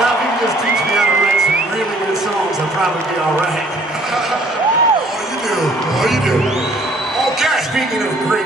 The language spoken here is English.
Now, if you can just teach me how to write some really good songs, I'll probably be all right. How you do. How you do. Okay. Speaking of great,